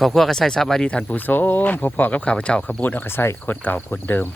ขอบคุณกระใส่สบายดีท่านผู้ชมพอๆกับข้าพเจ้าขบุญกระใสคนเก่าคนเดิม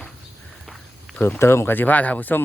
เพิ่มเติมกันสิพาท่านผู้ชม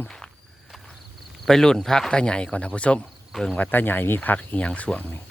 ไปรุ่นพักตาใหญ่ก่อนท่านผู้ชมเบิ่งว่าตาใหญ่มีพักอีกอย่างส่วงนี่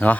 เนาะ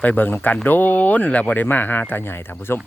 ไปเบิ่งนำกันโดนแล้วบ่ได้มาหาตาใหญ่ท่านผู้ชม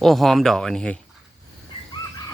โอ้หอมดอกอันนี้เฮ้ย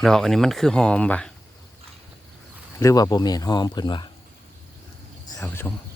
ดอกอันนี้มันคือหอมปะหรือว่าโบเมนหอมเพิ่นวะท่านผู้ชม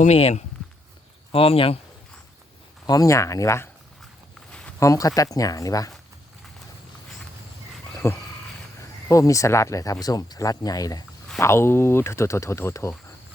โมเมนหอมยังหอมหยานี่ปะหอมขตัดหยานี่ปะโอ้โอ้มีสลัดเลยท่านผู้ชมสลัดใหญ่เลยเป่าโถโถโถโถโถโถ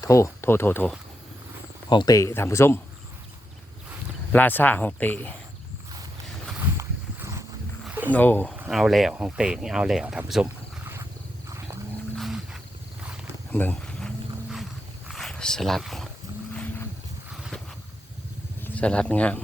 โถโถโถโถห้องเตะท่านผู้ชมลาซาห้องเตะโอ้เอาแล้วห้องเตะนี่เอาแล้วท่านผู้ชมเบิ่งสลัด สลัดงาม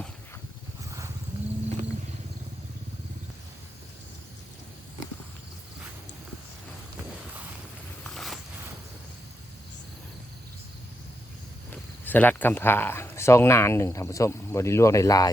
สลัดกำผาซองนานหนึ่งท่านผู้ชมบริลวกในลาย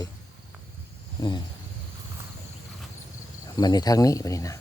มันในทางนี้วันนี้นะ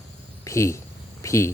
พี่พี่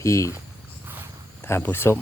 พี่ท่านผู้ชม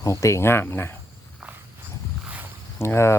ของเตะงามนะเอ้า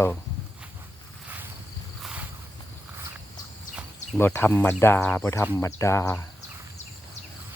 บ่ธรรมดาบ่ธรรมดา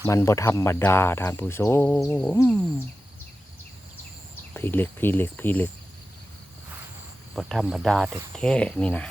มันบ่ธรรมดาทานผู้ชมพี่เล็กพี่เล็กพี่เล็กบ่ธรรมดาแท้ๆนี่นะ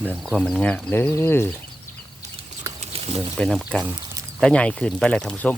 เรื่องความมันงามเด้อเรื่องไปนำกันตาใหญ่ขึ้นไปเลยท่านผู้ม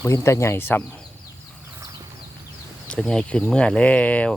บ่เห็นตาใหญ่ซ้ำเป็นไงขึ้นเมื่อแล้ว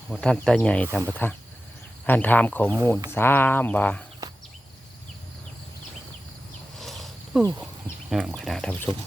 โอ้ ท่านตาใหญ่ท่านประธานท่านถามข้อมูลสามว่าโอ้งามขนาดท่านผู้ชม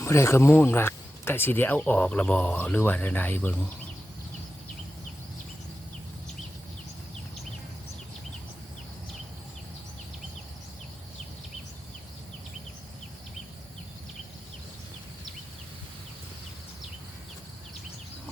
ไม่ได้ข้อมูลว่ากะสิเดีเอาออกระบอหรือว่าใดๆเบิ่ง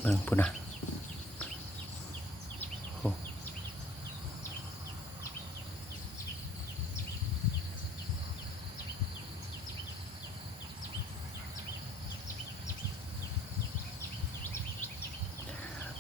เบิ่งพุ่นนะ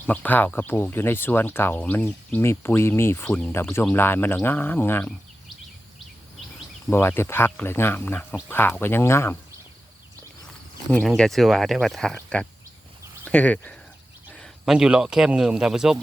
มักพร้าวกระปลูกอยู่ในสวนเก่า มันมีปุยมีฝุ่นท่านผู้ชมลายมันละงามงามบอกว่าแต่พักเลยงามนะมักพร้าวก็ยังงามนี่ยังจะเชื่อว่าได้ว่าถากกัด มันอยู่เลาะแคมเงิมท่านผู้ชม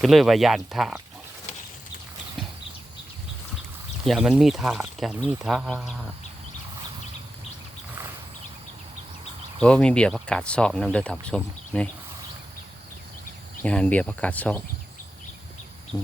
ก็เลยว่ายานถากอย่ามันมีถากอย่ามีถากโอ้มีเบียร์ประกาศสอบนำเด้อท่านผู้ชมนี่งานเบียร์ประกาศสอบอ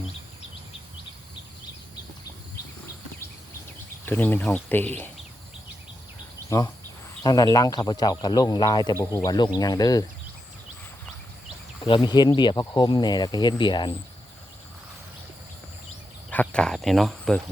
ตัวนี้เป็นห้องเตะเนาะทางด้านล่างข้าพเจ้าก็ลงลายแต่บ่ฮู้ว่าลงยังเด้อ เผื่อมีเห็นเบียร์พระคมเนี่ยแล้วก็เห็นเบียร์อันผักกาดเนี่ยเนาะเบิ่ง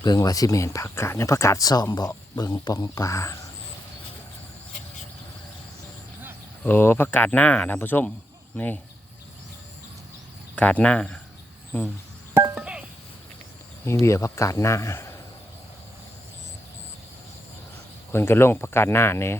เบิ่งว่าสิแม่นผักกาดเนี่ยผักกาดซ้อมเบ่เบิ่งปองปลาโอ้ผักกาดหน้าท่านผู้ชมนี่กาดหน้าอืมมีเบียร์ผักกาดหน้าคนก็ลงประกาศหน้าเนี่ย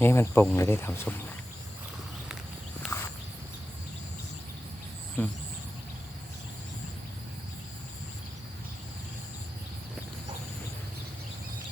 นี่มันปรุงเลยได้ทำส้มอืม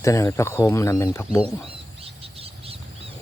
ตัวนั้นเป็นผักโคมนั่นเป็นผักบง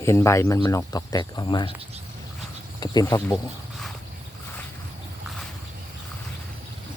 เห็นใบมันมันออกตอกแตกออกมา จะเป็นผักบง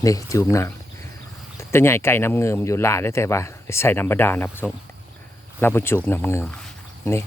นี่จูมน้ำแต่ใหญ่ไก่น้ำเงิมอยู่ลาดได้แต่ว่า ใส่น้ำบาดาลนะผู้ชมเราไปจูบน้ำเงิมนี่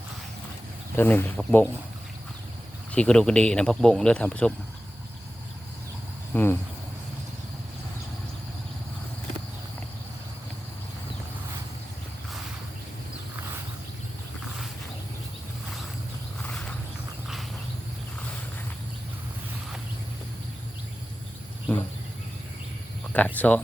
ตัวหนึ่งพักบงชีกระดูกกระดีนะพักบงด้วยทำผสมอืมประกาศซ่อม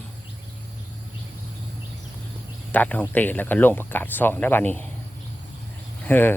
ตัดของเตะแล้วก็ลงประกาศซ่อมได้บ้านี้เออ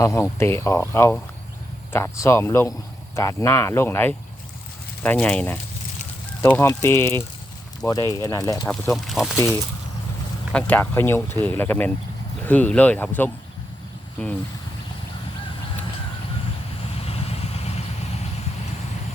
เอาห้องเตะออกเอากาดซ้อมลงกาดหน้าลงไหนตาใหญ่นะตัวหอมปีบอได้อันนั้นแหละท่านผู้ชมหอมปีทั้งจากพายุถือแล้วก็เป็นหื้อเลยท่านผู้ชมอืม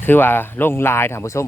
คือว่าลงลายท่านผู้ชม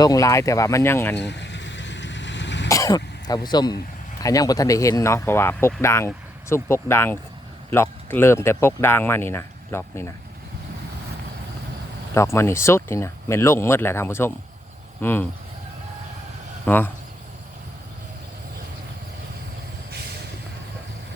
ลงลายแต่ว่ามันยังอันท่านผู้ชมอันยังบ่ทันได้เห็นเนาะเพราะว่าปกดางซุ่มปกดาง เริ่มแต่ปกด่างมานี่นะหลอกนี่นะหลอกมานี่สุดนี่นะเป็นล่งเมื่อแหละท่านผู้ชม อืมเนาะ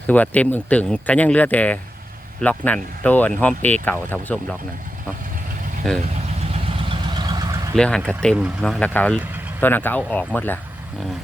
คือว่าเต็มอึ่งตึงก็ยังเลือแต่ล็อกนั่นโต้นห้อมเปเก่าท่านผู้ชมล็อกนั่นเนาะเออเรือหันกระเต็มเนาะแล้วก็ตอนนั้นก็เอาออกหมดแล้วอืม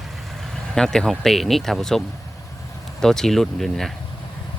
ยังแต่ห้องเตะนี่ท่านผู้ชมโตชีรุ่นอยู่นี่นะ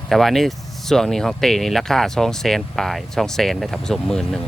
แต่ว่านี่ ส่วนนี้หองเตะนี่ราคาสองแสนปลายสองแสนได้ท่านผู้ชมหมื่นหนึ่ง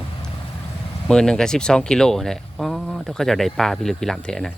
หมื่นหนึ่งกับสิบสองกิโลเลยอ๋อต้องเขาจะได้ปลาพี่ลึกพี่ลำเทะนะ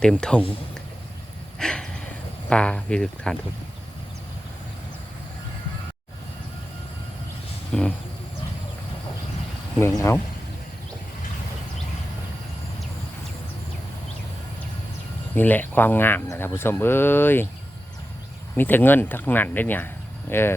เต็มถุงปลาพี่ลึกทานทุกอืมเมืองเอานี่แหละความงามนะท่านผู้ชมเอ้ย มีแต่เงินทั้งนั้นได้เนี่ย เออ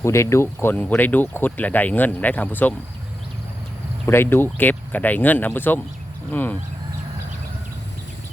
ผู้ได้ดุคนผู้ได้ดุคุดและได้เงินได้ท่านผู้ชมผู้ได้ดุเก็บก็ได้เงินท่านผู้ชมอืม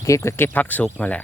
เก็บก็เก็บพักสุกมาแหละ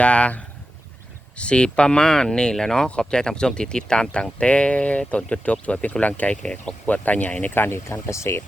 กา สีประมาณนี่แหละเนาะขอบใจท่านผู้ชมที่ติดตามตั้งแต่ต้นจนจบสวยเป็นกำลังใจแก่ครอบครัวตาใหญ่ในการเห็นการเกษตร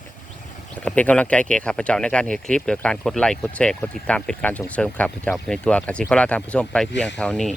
แล้วก็เป็นกำลังใจแก่ข้าพเจ้าในการเห็นคลิปโดยการกดไลค์กดแชร์กดติดตามเป็นการส่งเสริมข้าพเจ้าในตัวกสิขอลาท่านผู้ชมไปเพียงเท่านี้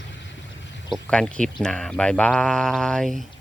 พบกันคลิปหน้าบายบาย